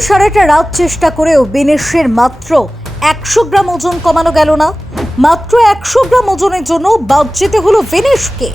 সারাটা রাত চেষ্টা করেও বিনেশের মাত্র একশো গ্রাম ওজন কমানো গেল না। মাত্র একশো গ্রাম ওজনের জন্য বাদ যেতে হলো বিনেশকে।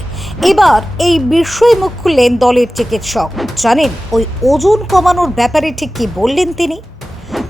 এবার এই বিষয়ে মুখ খুললেন দলের চিকিৎসক। জানেন ওই ওজন কমানোর ব্যাপারে ঠিক কি বললেন তিনি?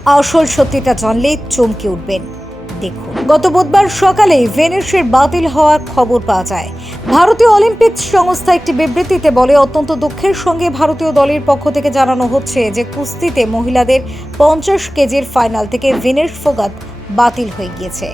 আসল সত্যিটা জানলে চমকে উঠবেন। দেখুন। গত বুধবার সকালে ভেনিসের বাতিল হওয়ার খবর পাওয়া যায়। ভারতীয় অলিম্পিক সংস্থা একটি বিবৃতিতে বলে, অত্যন্ত দুঃখের সঙ্গে ভারতীয় দলের পক্ষ থেকে জানানো হচ্ছে যে, কুস্তিতে মহিলাদের পঞ্চাশ কেজির ফাইনাল থেকে ভিনেশ ফোগাত বাতিল হয়ে গিয়েছে।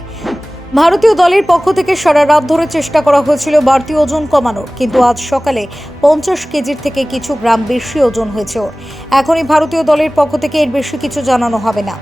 ভারতীয় দলের পক্ষ থেকে সারা রাত ধরে চেষ্টা করা হয়েছিল বাড়তি ওজন কমানোর, কিন্তু আজ সকালে পঞ্চাশ কেজির থেকে কিছু গ্রাম বেশি ওজন হয়েছে ওর। এখনই ভারতীয় দলের পক্ষ থেকে এর বেশি কিছু জানানো হবে না।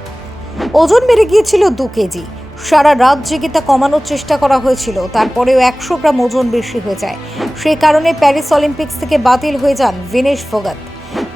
ওজন বেড়ে গিয়েছিল দু কেজি। সারা রাত জেগে তা কমানোর চেষ্টা করা হয়েছিল। তারপরেও একশো গ্রাম ওজন বেশি হয়ে যায়। সে কারণে প্যারিস অলিম্পিক্স থেকে বাতিল হয়ে যান ভিনেশ ফোগাত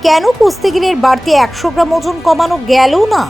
কেন কুস্তিগিরের বাড়তি একশো গ্রাম ওজন কমানো গেল না?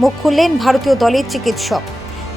মুখ খুললেন ভারতীয় দলের চিকিৎসক।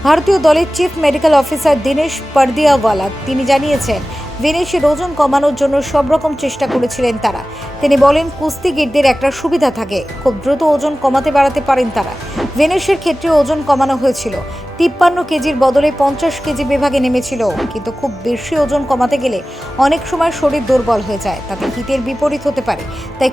ভারতীয় দলের chief medical officer Dinesh Pardiwala তিনি জানিয়েছেন ভিনেশের ওজন কমানোর জন্য সব রকম চেষ্টা করেছিলেন তারা। তিনি বলেন, কুস্তিগিরদের একটা সুবিধা থাকে, খুব দ্রুত ওজন কমাতে বাড়াতে পারেন তারা। ভেনেশের ক্ষেত্রে ওজন কমানো হয়েছিল। তিপ্পান্ন কেজির বদলে পঞ্চাশ কেজি বিভাগে নেমেছিল, কিন্তু খুব বেশি ওজন কমাতে গেলে অনেক সময় শরীর দুর্বল হয়ে যায়, তাতে হিতের বিপরীত হতে পারে। তাই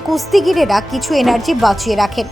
কুস্তিগিরেরা কিছু এনার্জি বাঁচিয়ে রাখেন।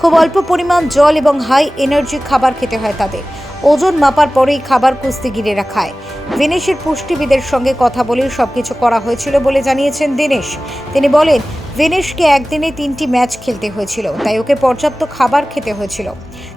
খুব অল্প পরিমাণ জল এবং হাই এনার্জি খাবার খেতে হয় তাদের। ওজন মাপার পরেই খাবার কুস্তিগিরেরা রাখায়। দিনেশের পুষ্টিবিদের সঙ্গে কথা বলে সবকিছু করা হয়েছিল বলে জানিয়েছেন দিনেশ। তিনি বলেন ভিনেশকে একদিনে তিনটি ম্যাচ খেলতে হয়েছিল, তাই ওকে পর্যাপ্ত খাবার খেতে হয়েছিল।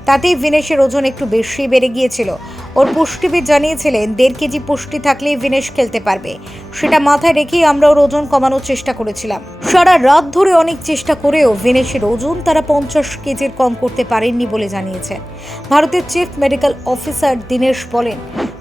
তাতেই ভিনেশের ওজন একটু বেশি বেড়ে গিয়েছিল। ওর পুষ্টিবিদ জানিয়েছিলেন, দেড় কেজি পুষ্টি থাকলেই ভিনেশ খেলতে পারবে। সেটা মাথায় রেখেই আমরা ওর ওজন কমানোর চেষ্টা করেছিলাম। সারা রাত ধরে অনেক চেষ্টা করেও ভিনেশের ওজন তারা পঞ্চাশ কেজির কম করতে পারেননি বলে জানিয়েছেন। ভারতের চিফ মেডিকেল অফিসার দিনেশ বলেন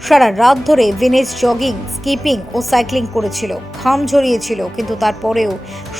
সারা রাত ধরে ভিনেশ জগিং, স্কিপিং ও সাইক্লিং করেছিল। ঘাম ঝরিয়েছিল, কিন্তু তারপরেও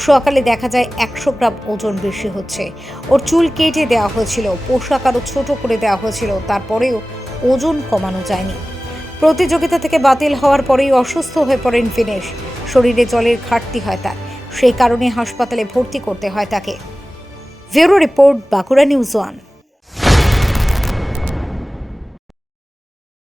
সকালে দেখা যায় একশো গ্রাম ওজন বেশি হচ্ছে। ওর চুল কেটে দেওয়া হয়েছিল, পোশাক আরও ছোট করে দেওয়া হয়েছিল, তারপরেও ওজন কমানো যায়নি। প্রতিযোগিতা থেকে বাতিল হওয়ার পরেই অসুস্থ হয়ে পড়েন ফিনেশ শরীরে জলের ঘাটতি হয় তার। সেই কারণে হাসপাতালে ভর্তি করতে হয় তাকে। Bureau report, Bankura news one.